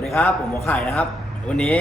วัสดีครับ ผมหมอไข่นะครับ วันนี้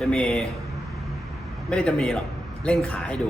จะมี ไม่ได้จะมีหรอก เล่นขาให้ดู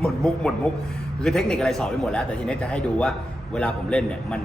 หมดมุกหมดมุก คือเทคนิคอะไรสอนไปหมดแล้ว แต่ทีนี้จะให้ดูว่า เวลาผมเล่นเนี่ย มัน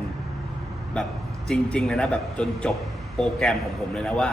แบบจริง ๆ เลยนะ แบบจนจบโปรแกรมของผมเลยนะว่า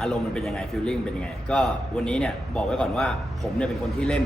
อารมณ์มันเป็นยังไงฟีลลิ่งเป็นยังไง ก็วันนี้เนี่ยบอกไว้ก่อนว่า ผมเนี่ยเป็นคนที่เล่น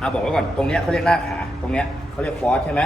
อะบอกไว้ก่อนตรงเนี้ยเขาเรียกหน้าขา ตรงเนี้ยเขาเรียกฟอสใช่ไหม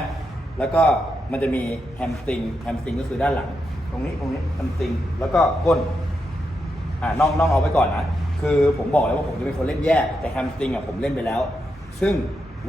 แล้วก็ มันจะมีแฮมสตริงแฮมสตริงก็คือด้านหลัง ตรงนี้ตรงนี้แฮมสตริงแล้วก็ก้นอ่าน่องน่องเอาไว้ก่อนนะคือผมบอกเลยว่าผมจะเป็นคนเล่นแยกแต่แฮมสตริงอะผมเล่นไปแล้ว ซึ่ง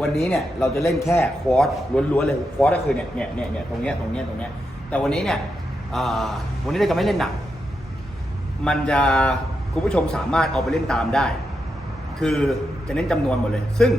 วันนี้เนี่ยเราจะเล่นแค่คอร์สล้วนๆเลยคอร์สก็คือเนี่ยเนี่ยเนี่ยเนี่ยตรงเนี้ยตรงเนี้ยตรงเนี้ยแต่วันนี้เนี่ยอ่าวันนี้เราจะไม่เล่นหนัก มันจะคุณผู้ชมสามารถเอาไปเล่นตามได้ คือจะเน้นจำนวนหมดเลย ซึ่ง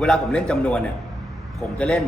เวลาผมเล่นจำนวนเนี่ย ผมจะเล่น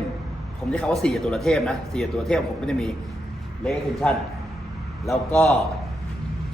ผมจะคำว่าสี่ตัวเทพนะสี่ตัวเทพผมก็จะมีเลเทนชั่นแล้วก็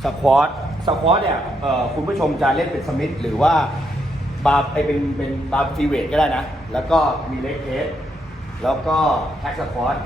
สควอตสควอตเนี่ยคุณผู้ชมจะเล่นเป็นสมิธหรือว่าบาร์ไอเป็นเป็นบาร์ฟีเวทก็ได้นะ แล้วก็มีเลกเทสแล้วก็แท็กสควอต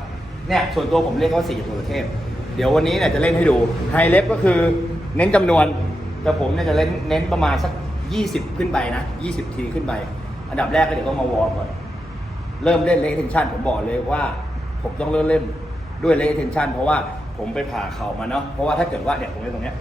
เนี่ยส่วนตัวผมเรียกว่าสี่ตัวเทพ เดี๋ยววันนี้เนี่ยจะเล่นให้ดูไฮเล็บก็คือเน้นจำนวน แต่ผมเนี่ยจะเล่นเน้นประมาณสัก 20 ขึ้นไปนะ 20 ทีขึ้นไป อันดับแรกก็เดี๋ยวต้องมาวอร์มก่อน เริ่มเล่นเลเทนชันผมบอกเลยว่า ผมต้องเริ่มเล่นด้วยเลเทนชันเพราะว่าผมไปผ่าเข่ามาเนาะเพราะว่าถ้าเกิดว่าเนี่ยผมเล่นตรงเนี้ย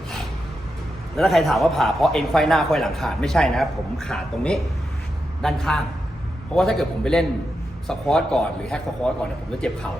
แล้วถ้าใครถามว่าผ่าเพราะเอ็นไขว้หน้าไขว้หลังขาดไม่ใช่นะครับผมขาดตรงนี้ด้านข้าง เพราะว่าถ้าเกิดผมไปเล่นสควอตก่อนหรือแฮกสควอตก่อนเนี่ยผมจะเจ็บเข่า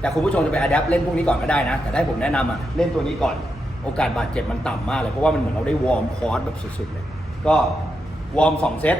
แต่คุณผู้ชมจะไปอัดแอปเล่นพวกนี้ก่อนก็ได้นะ แต่ได้ผมแนะนำอะเล่นตัวนี้ก่อนโอกาสบาดเจ็บมันต่ำมากเลย เพราะว่ามันเหมือนเราได้วอร์มคอร์สแบบสุดๆเลย ก็วอร์มสองเซต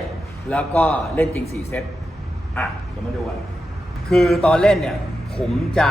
แล้วก็เล่นจริงสี่เซต อะเดี๋ยวมาดูกันคือตอนเล่นเนี่ยผมจะ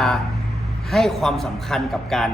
ให้ความสำคัญกับการ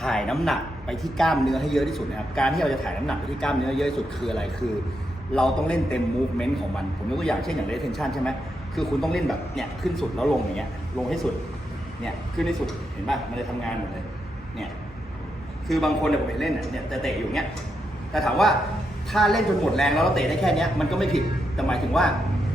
ถ่ายน้ำหนักไปที่กล้ามเนื้อให้เยอะที่สุดนะครับ การที่เราจะถ่ายน้ำหนักไปที่กล้ามเนื้อเยอะที่สุดคืออะไรคือ เราต้องเล่นเต็มมูฟเมนต์ของมัน ผมยกตัวอย่างเช่นอย่างเ e เทนชันใช่ไหมคือคุณต้องเล่นแบบเนี่ยขึ้นสุดแล้วลงอย่างเงี้ยลงให้สุดเนี่ยขึ้นให้สุดเห็นป่ะมันเลยทำงานหมดเลยเนี่ยคือบางคนเนี่ยผมเห็นเล่นเนี่ยเนี่ยแต่เตะอยู่เงี้ยแต่ถามว่าถ้าเล่นจนหมดแรงแล้วเราเตะได้แค่เนี้ยมันก็ไม่ผิดแต่หมายถึงว่า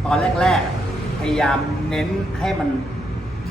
ตอนแรกๆ พยายามเน้นให้มัน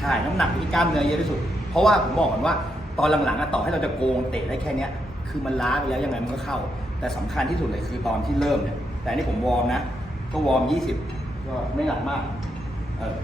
ถ่ายน้ำหนักไปที่กล้ามเนื้อเยอะที่สุด เพราะว่าผมบอกก่อนว่าตอนหลังๆอะต่อให้เราจะโกงเตะได้แค่เนี้ย คือมันล้าไปแล้วยังไงมันก็เข้า แต่สำคัญที่สุดเลยคือตอนที่เริ่มเนี่ย แต่อันนี่ผมวอร์มนะ ก็วอร์ม 20 ก็ไม่หนักมาก เออ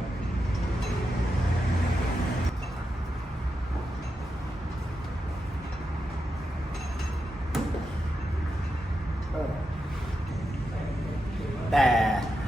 แต่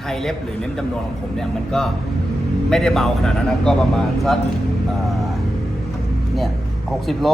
ไฮ เล็บหรือเน้นจำนวนของผมเนี่ยมันก็ไม่ได้เบาขนาดนั้นนะก็ประมาณสักเนี่ยหกสิบโล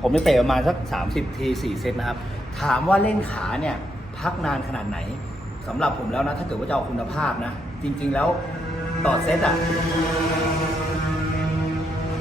ผมจะเตะประมาณสัก30ที4เซตนะครับ ถามว่าเล่นขาเนี่ยพักนานขนาดไหนสำหรับผมแล้วนะ ถ้าเกิดว่าจะเอาคุณภาพนะ จริง ๆ แล้วต่อเซตอะ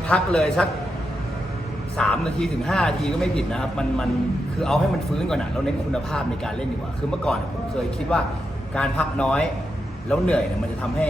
พักเลยสักสามนาทีถึงห้านาทีก็ไม่ผิดนะครับ มันมันคือเอาให้มันฟื้นก่อนนะเราเน้นคุณภาพในการเล่นดีกว่า คือเมื่อก่อนผมเคยคิดว่า การพักน้อยแล้วเหนื่อยเนี่ยมันจะทำให้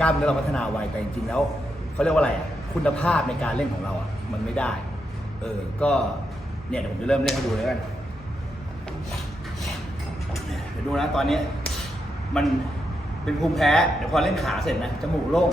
กล้ามเนื้อเราพัฒนาไวแต่จริงๆแล้วเขาเรียกว่าอะไรอะคุณภาพในการเล่นของเราอะมันไม่ได้ เออก็เนี่ยเดี๋ยวผมจะเริ่มเล่นให้ดูเลยกันเดี๋ยวดูนะตอนนี้มันเป็นภูมิแพ้เดี๋ยวพอเล่นขาเสร็จนะจมูกโล่ง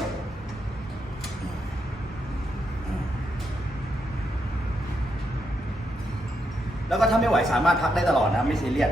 แล้วก็ถ้าไม่ไหวสามารถพักได้ตลอดนะไม่ซีเรียส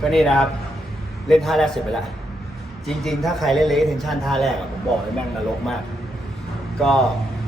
ก็นี่นะครับ เล่นท่าแรกเสร็จไปแล้ว จริง ๆ ถ้าใครเล่นเลเทนชันท่าแรกอะผมบอกเลยแม่งนรกมาก ก็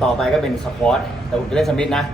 ต่อไปก็เป็นสควอตแต่ผมจะเล่นสมิธนะ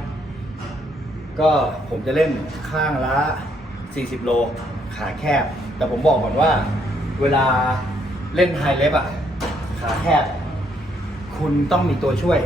ก็ผมจะเล่นข้างละ 40 โล ขาแคบ แต่ผมบอกก่อนว่า เวลาเล่นไฮเล็บอะขาแคบ คุณต้องมีตัวช่วย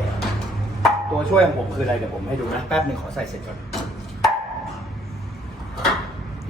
ตัวช่วยของผมคืออะไรเดี๋ยวผมให้ดูนะ แป๊บหนึ่งขอใส่เสร็จก่อน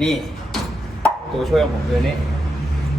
นี่ ตัวช่วยของผมคือนี่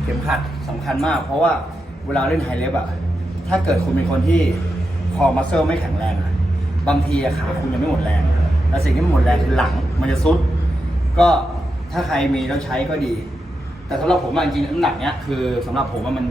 เข็มขัดสำคัญมาก เพราะว่าเวลาเล่นไฮเล็บอะถ้าเกิดคุณเป็นคนที่คอมัสเซลไม่แข็งแรงอะบางทีขาคุณยังไม่หมดแรงและสิ่งที่หมดแรงคือหลังมันจะซุด ก็ถ้าใครมีแล้วใช้ก็ดี แต่สำหรับผมอะจริงๆน้ำหนักเนี้ยคือสำหรับผมว่ามัน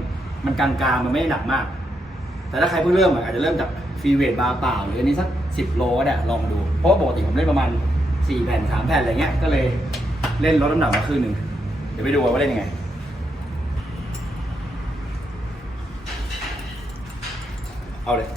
มันกลางๆมันไม่ได้หนักมาก แต่ถ้าใครเพิ่งเริ่มอะอาจจะเริ่มจากฟรีเวทบาร์เปล่าหรืออันนี้สักสิบโลก็ได้ลองดู เพราะว่าปกติผมเล่นประมาณสี่แผ่นสามแผ่นอะไรเงี้ยก็เลยเล่นลดน้ำหนักมาครึ่งหนึ่ง เดี๋ยวไปดูว่าเล่นยังไง เอาเลย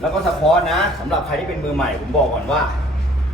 แล้วก็สควอตนะสำหรับใครที่เป็นมือใหม่ผมบอกก่อนว่า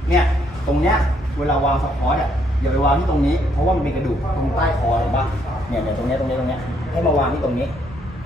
เนี่ยตรงเนี้ยเวลาวางสควอตอะอย่าไปวางที่ตรงนี้ เพราะว่ามันเป็นกระดูกตรงใต้คอเห็นปะเนี่ยเนี่ยตรงเนี้ยตรงเนี้ยตรงเนี้ยให้มาวางที่ตรงนี้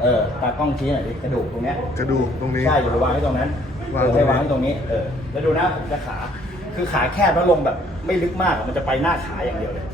เออตากล้องชี้หน่อยดิกระดูกตรงเนี้ย กระดูกตรงนี้ ใช่อย่าไปวางที่ตรงนั้นวางเออตรงนี้ให้วางที่ตรงนี้ เออ แล้วดูนะผมจะขา คือขาแคบแล้วลงแบบไม่ลึกมากอะมันจะไปหน้าขาอย่างเดียวเลยผม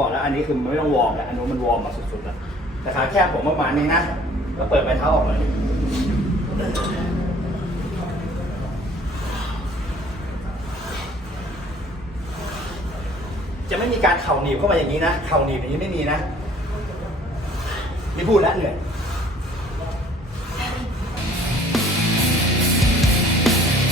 บอกแล้วอันนี้คือมันไม่ต้องวอร์มแล้วอันนู้นมันวอร์มมาสุดๆแล้วแต่ขาแคบผมประมาณนี้นะแล้วเปิดไปเท้าออกเลยจะไม่มีการเข่าหนีบเข้ามาอย่างนี้นะ เข่าหนีบอย่างนี้ไม่มีนะ นี่พูดแล้วเหนื่อย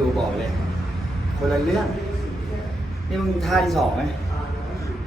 ดูบอกเลย คนละเรื่อง นี่มึงท่าที่สองไหม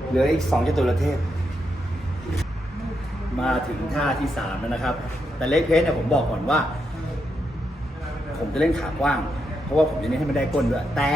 เหลืออีกสองจตุรเทพ มาถึงท่าที่สามแล้วนะครับ แต่เล็กเพสเนี่ยผมบอกก่อนว่า ผมจะเล่นขากว้าง เพราะว่าผมจะเน้นให้มันได้ก้นด้วย แต่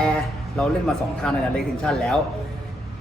เราเล่นมาสองท่าในนั้นเล็กทิงชั่นแล้ว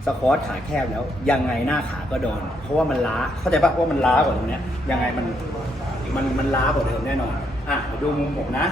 สควอตขาแคบแล้ว ยังไงหน้าขาก็โดน เพราะว่ามันล้าเข้าใจปะว่ามันล้ากว่าตรงเนี้ยยังไงมันมันมันล้ากว่าเดิมแน่นอน อะเดี๋ยวดูมุมผมนะ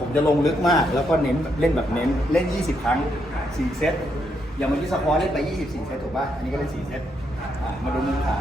ผมจะลงลึกมาก แล้วก็เน้นเล่นแบบเน้นเล่น 20 ครั้ง 4 เซตอย่างเมื่อกี้สควอตเล่นไป 24 เซตถูกป่ะ อันนี้ก็เล่น 4 เซตมาดูมุมขา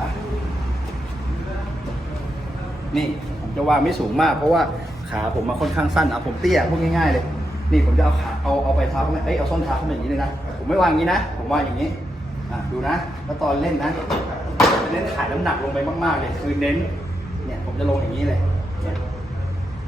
นี่ผมจะวางไม่สูงมาก เพราะว่าขาผมมาค่อนข้างสั้นเอาผมเตี้ยพูดง่ายๆเลย นี่ผมจะเอาขาเอาเอาไปเท้าเข้ามาเอ้ยเอาส้นเท้าเข้ามาอย่างนี้เลยนะ ผมไม่วางอย่างนี้นะ ผมวางอย่างนี้อะดูนะ แล้วตอนเล่นนะเน้นถ่ายน้ำหนักลงไปมากๆเลย คือเน้น เนี่ยผมจะลงอย่างนี้เลยเนี่ย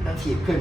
แล้วถีบขึ้น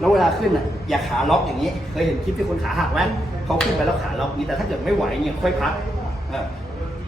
แล้วเวลาขึ้นอะอย่าขาล็อกอย่างนี้ เคยเห็นคลิปที่คนขาหักไหมเขาขึ้นไปแล้วขาล็อกนี้แต่ถ้าเกิดไม่ไหวเนี่ยค่อยพัก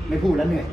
ไม่พูดแล้วเหนื่อย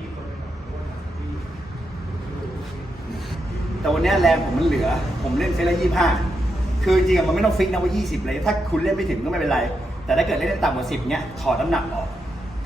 แต่วันนี้แรงผมมันเหลือ ผมเล่นเซตละยี่ห้าคือจริงๆมันไม่ต้องฟิกนะว่า 20 เลย ถ้าคุณเล่นไม่ถึงก็ไม่เป็นไร แต่ถ้าเกิดเล่นได้ต่ำกว่า 10 เนี้ยถอดน้ำหนักออก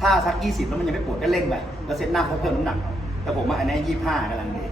ถ้าสัก 20 แล้วมันยังไม่ปวดก็เล่นไป แล้วเซตหน้าเขาเพิ่มน้ำหนักเอาแต่ผมว่าอันนี้ 25กำลังดี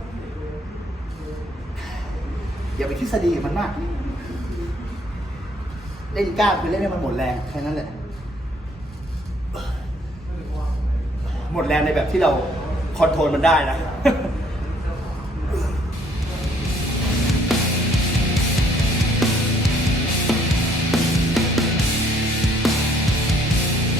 อย่าไปทฤษฎีมันมาก เล่นกล้ามคือเล่นให้มันหมดแรงแค่นั้นแหละ หมดแรงในแบบที่เราคอนโทรลมันได้นะ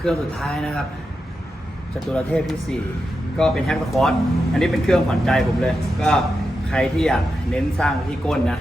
เครื่องสุดท้ายนะครับจตุรเทพที่ 4 ก็เป็นแฮกสควอตอันนี้เป็นเครื่องขวัญใจผมเลย ก็ใครที่อยากเน้นสร้างที่ก้นนะ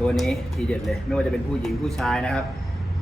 ตัวนี้ทีเด็ดเลย ไม่ว่าจะเป็นผู้หญิงผู้ชายนะครับ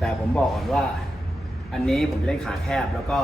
แต่ผมบอกก่อนว่า อันนี้ผมจะเล่นขาแคบแล้วก็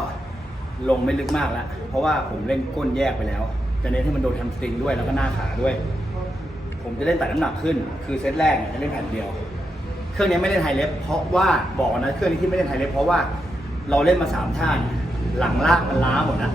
ลงไม่ลึกมากแล้ว เพราะว่าผมเล่นก้นแยกไปแล้ว จะเน้นให้มันโดนแฮมสตริงด้วยแล้วก็หน้าขาด้วย ผมจะเล่นแต่น้ำหนักขึ้น คือเซตแรกเนี่ยจะเล่นแผ่นเดียว เครื่องนี้ไม่เล่นไฮเล็บเพราะว่าบอกนะเครื่องนี้ที่ไม่เล่นไฮเล็บเพราะว่า เราเล่นมาสามท่านหลังล่ากมันล้าหมดนะ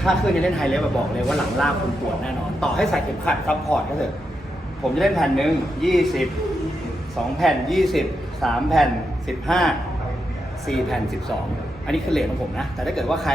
ถ้าเครื่องนี้เล่นไฮเล็บบอกเลยว่าหลังล่ากคุณปวดแน่นอน ต่อให้ใส่เข็มขัดซัพพอร์ตก็เถอะ ผมจะเล่นแผ่นหนึ่งยี่สิบสองแผ่นยี่สิบสามแผ่นสิบห้า4แผ่น12อันนี้คือเลทของผมนะ แต่ถ้าเกิดว่าใคร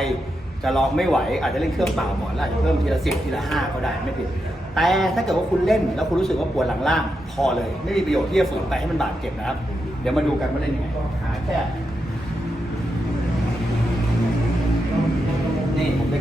จะลองไม่ไหว อาจจะเล่นเครื่องเปล่าหมอนแล้วอาจจะเพิ่มทีละสิบทีละห้าก็ได้ไม่ผิด แต่ถ้าเกิดว่าคุณเล่นแล้วคุณรู้สึกว่าปวดหลังล่างพอเลย ไม่มีประโยชน์ที่จะฝืนไปให้มันบาดเจ็บนะครับ เดี๋ยวมาดูกันว่าเล่นยังไงหาแค่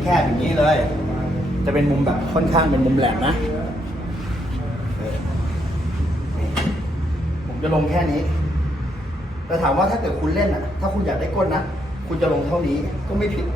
แคบอย่างนี้เลย จะเป็นมุมแบบค่อนข้างเป็นมุมแหลมนะ ผมจะลงแค่นี้ แต่ถามว่าถ้าเกิดคุณเล่นอะ ถ้าคุณอยากได้ก้นนะ คุณจะลงเท่านี้ก็ไม่ผิด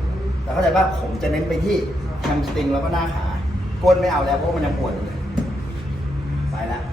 แต่เข้าใจว่าผมจะเน้นไปที่แฮมสตริงแล้วก็หน้าขา ก้นไม่เอาแล้วเพราะมันยังปวดอยู่เลย ไปแล้ว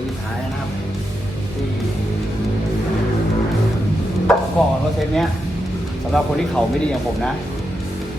ซื้อสุดท้ายนะครับ ที่ก่อนว่าเซตเนี้ยสำหรับคนที่เข่าไม่ดีอย่างผมนะ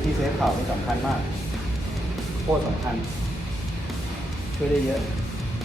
ที่เซฟเข่านี่สำคัญมากโคตรสำคัญ ช่วยได้เยอะ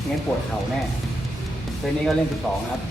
งั้นปวดเข่าแน่เซตนี้ก็เล่น 12 นะครับ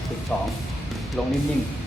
12 ลงนิ่มๆ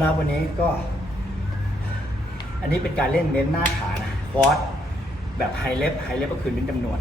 นะครับวันนี้ก็ อันนี้เป็นการเล่นเน้นหน้าขานะควอตแบบไฮเล็บไฮเล็บก็คือเน้นจำนวน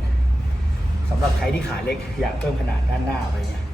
สำหรับใครที่ขาเล็กอยากเพิ่มขนาดด้านหน้าอะไรเงี้ย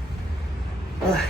เอ้ย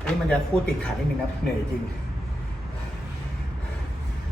อันนี้มันจะพูดติดขัดนิดนึงนะเหนื่อยจริง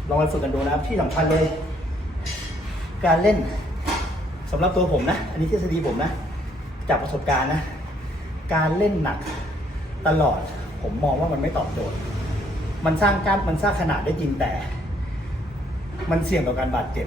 ลองไปฝึกกันดูนะครับที่สำคัญเลย การเล่นสำหรับตัวผมนะ อันนี้ทฤษฎีผมนะ จากประสบการณ์นะ การเล่นหนักตลอดผมมองว่ามันไม่ตอบโจทย์ มันสร้างกล้ามมันสร้างขนาดได้จริงแต่ มันเสี่ยงต่อการบาดเจ็บ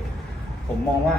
ผมมองว่า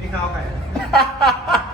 นี่ข้าวไก่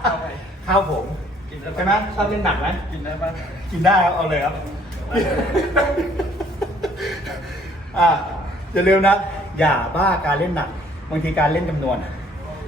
ข้าวไก่ข้าวผมกินได้ปะใช่ไหมชอบเล่นหนักไหมกินได้ป่ะกินได้ครับเอาเลยครับอะอย่าลืมนะ อย่าบ้าการเล่นหนักบางทีการเล่นจำนวนอะ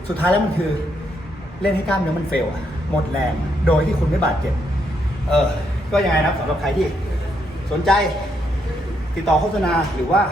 สุดท้ายแล้วมันคือ เล่นให้กล้ามเนื้อมันเฟลอะหมดแรง โดยที่คุณไม่บาดเจ็บ เออ ก็ยังไงนะครับสำหรับใครที่สนใจ ติดต่อโฆษณาหรือว่า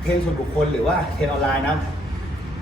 เทรนส่วนบุคคลหรือว่าเทรนออนไลน์นะ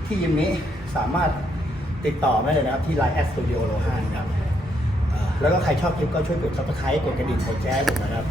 ที่ยิมนี้สามารถติดต่อได้เลยนะครับ ที่ Line แอดสตูดิโอโลห้านะครับเอ่อแล้วก็ใครชอบคลิปก็ช่วยกด subscribe กดกระดิ่งกดแชร์ให้ผมนะครับ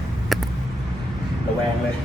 ระแวงเลย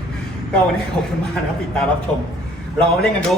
ก็วันนี้ขอบคุณมากนะครับติดตามรับชมลองมาเล่นกันดู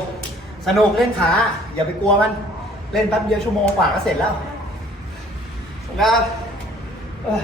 สนุกเล่นขา อย่าไปกลัวมัน เล่นแป๊บเดียวชั่วโมงกว่าก็เสร็จแล้วนะครับเอ้ย